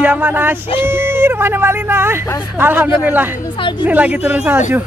Dia mana Asyir? Mana Malina? Alhamdulillah. Ini lagi turun salju.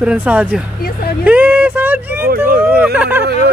Turun salju. Iya salju. Ih, salju itu.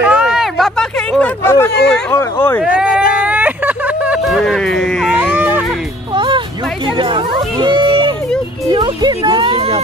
Oi, bapak kayak ikut, bapak oi, oi. Wih. Wah, Yuki. Yuki. Yuki nah.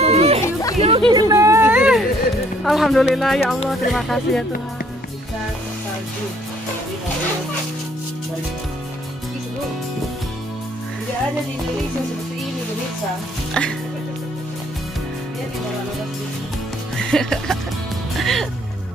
Yuki nah. Alhamdulillah ya Allah, terima kasih ya Tuhan. Tidak ada di Indonesia seperti ini pemirsa.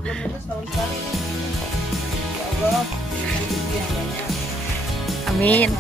Dia tahun sekali. Ya Allah, rezeki yang banyak. Amin.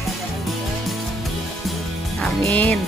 Amin.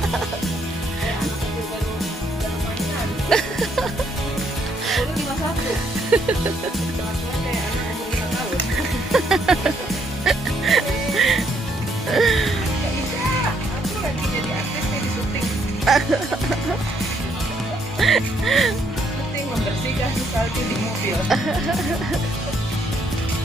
Syuting membersihkan salju di mobil.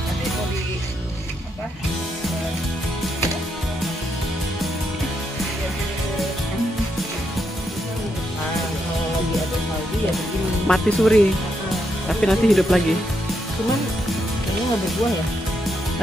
Nanti mau di apa? Mati suri. Tapi nanti hidup lagi. Cuman kayaknya nggak berbuah ya.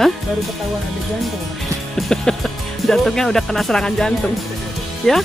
Hah? Baru ketahuan ada jantung. Jantungnya udah kena serangan jantung. Ya?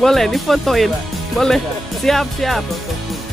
Boleh difotoin. Boleh. Siap, siap.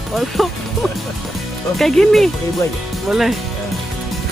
Kayak gini. Boleh.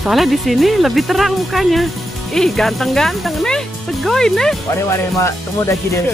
Soalnya di sini lebih terang mukanya. Ih, ganteng-ganteng nih, Segoi nih. Ware ware mak, temu dah kide.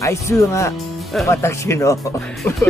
Aisu nga watashi no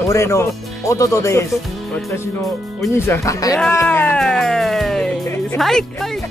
ore no ototo desu. Watashi no onisan. Yeay. Saik, saik.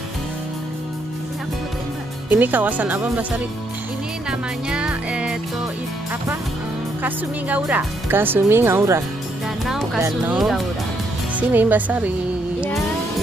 Ini kawasan apa Mbak Sari? Ini namanya eh, to, apa eh, Kasumi Gaura, Kasumi Ngaura. Danau Kasumi Danau. Gaura. Sini Mbak Sari. Ya,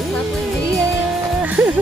satu Iya.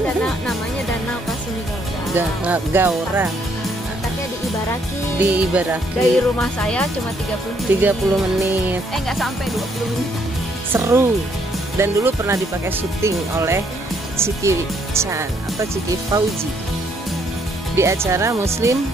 danau namanya Danau Kasumi Gaura. Ga- Gaura Nah, letaknya di Ibaraki. di Ibaraki. Dari rumah saya cuma 30 menit. 30 menit. Eh nggak sampai 20 menit. Seru. Dan dulu pernah dipakai syuting oleh Ciki Chan atau Ciki Fauji di acara Muslim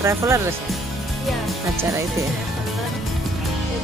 Travelers ya? Iya. acara itu ya.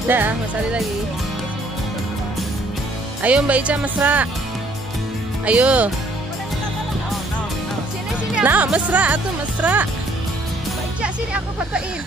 Dah, Mas Ali lagi. Ayo Mbak Ica mesra. Ayo. Sini sini aku Nah, mesra atuh mesra. baca sini aku fotoin.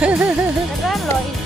Keren loh ini.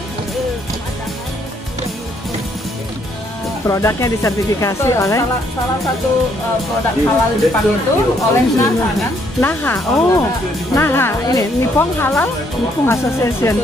Produknya disertifikasi oleh Salah, salah satu uh, produk halal Jepang itu oleh Naha kan? Naha. Oh, Naha. Ini Nippon Halal Nippon Association.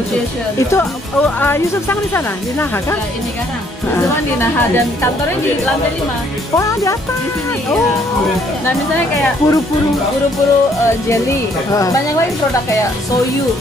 Itu oh, uh, Yusuf Sang di sana di Naha kan? Ya, ini kan. Cuma di Naha dan kantornya di lantai 5. Oh, di atas. Oh, Nah, misalnya kayak puru-puru. puru-puru uh, jelly. Ah. Banyak lagi produk kayak soyu.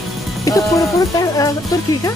Itu puru-puru te- uh, Turki kan?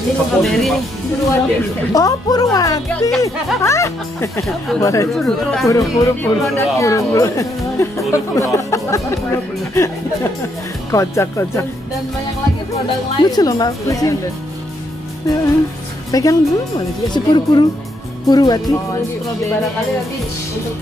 Ini strawberry nih. Purwati. Oh, Purwati. Hah? Boleh puru, puru, puru, puru, puru, puru. Kocak, kocak. Dan banyak lagi produk lain. Lucu loh Mbak Puji. Ya, Pegang dulu boleh juga. Si puru-puru. Purwati. Strawberry. Barangkali nanti untuk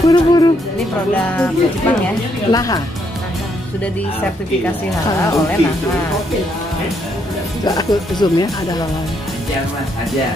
Puru-puru. Ini produk Jepang ya. Naha. Sudah disertifikasi halal oleh Naha. Coba aku zoom ya, ada halal. Aja mas, aja.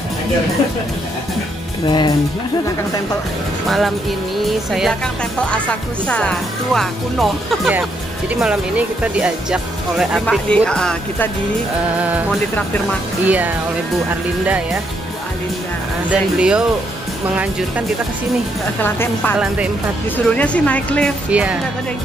Keren. Belakang tempel, Malam ini saya belakang tempel Asakusa, tua, kuno. ya. Jadi malam ini kita diajak oleh Di, Atik di, Bud, ah, kita di eh, mau ditraktir makan. iya oleh Bu Arlinda ya. Bu Alinda. Dan beliau menganjurkan kita ke sini ke lantai 4. lantai 4 Disuruhnya sih naik lift. Iya. Yang-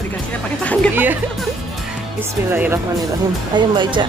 Dikasihnya pakai tangga. Iya. Bismillahirrahmanirrahim. Ayo Mbak Ica.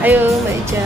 Ayo Mbak Ica.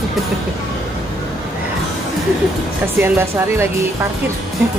Kasihan Mbak Sari lagi parkir.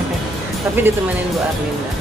Tapi ditemenin Bu Arlinda.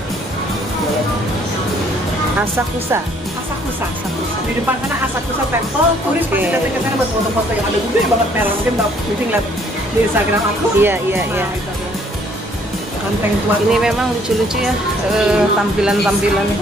Asakusa. Asakusa, Asakusa. Di depan sana Asakusa Temple, turis Oke. pasti datang ke sana buat foto-foto yang ada gede banget merah. Mungkin Mbak Bibi ngeliat di Instagram aku. Iya, iya, iya. Nah, itu ada Kanteng buat Ini memang lucu-lucu ya eh, tampilan-tampilannya.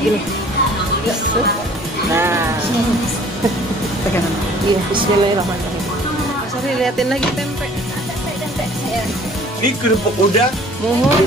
Gini. Nah, Pegangan. Iya, Bismillahirrahmanirrahim. Mas Ari liatin lagi tempe. Ini kerupuk udang, Mohon.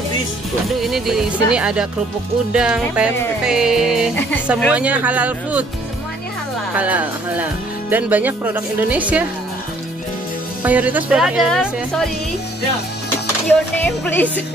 Aduh, ini di sini ada kerupuk udang, tempe, semuanya halal food. Semuanya halal. Halal, halal. Dan banyak produk Indonesia. Mayoritas produk Indonesia. sorry. Your name please.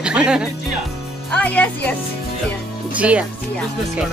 Ah yes yes. Iya. Jia. Iya. Oke.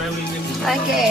Oke.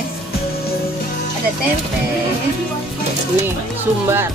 Ada tempe. Nih, sumbar.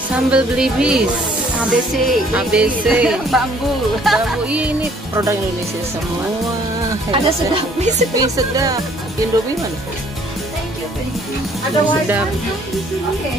Sambal belibis. ABC. ABC. Bambu. Bambu ini produk Indonesia semua. Ada sedap. Mie sedap. Mie sedap. Indomie mana? Thank you. thank you. Mie sedap. Oke.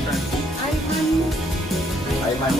Aiman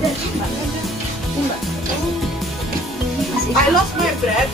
wifi. I lost my bread.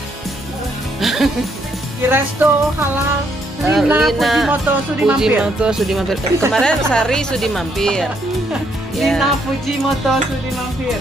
Di resto halal. Eh, Lina, Fujimoto Sudi mampir. Fujimoto Sudi mampir. Kemarin Sari Sudi mampir. Lina Ya. Fujimoto Sudi mampir.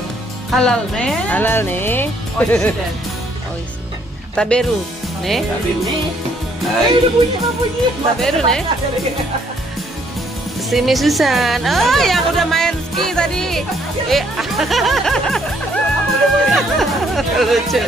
Halal nih. Halal nih. Oh, sudah. Oh, isi. Taberu, nih. Taberu, nih. Simi Susan. Oh, yang udah main ski tadi. Eh. Lucu.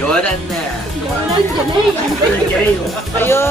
Jordan. Ayo,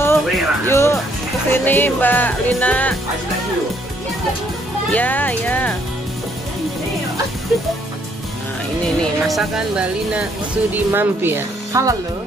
yuk ke sini Mbak Lina. Ya, ya masakan Balina Sudi lo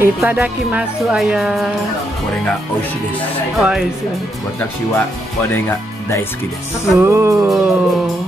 kita daki masuk ayam Kore ga oishi des. Oishi. Watashi wa odeng ga daisuki des. Oh.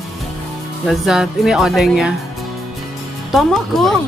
Lezat. Ini odengnya. Tomoko.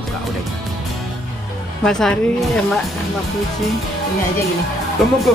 Mas Hari, ya mak mak Puji. Ini aja gini. Tomoko.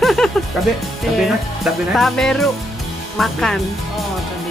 Tabe, tapi tabe, taberu. Makan. Oh,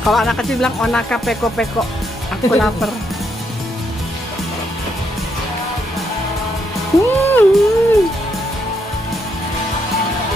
kalau anak kecil bilang onaka peko peko. Aku lapar.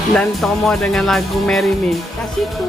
Dan Tomo dengan lagu Mary Me. Kasihku.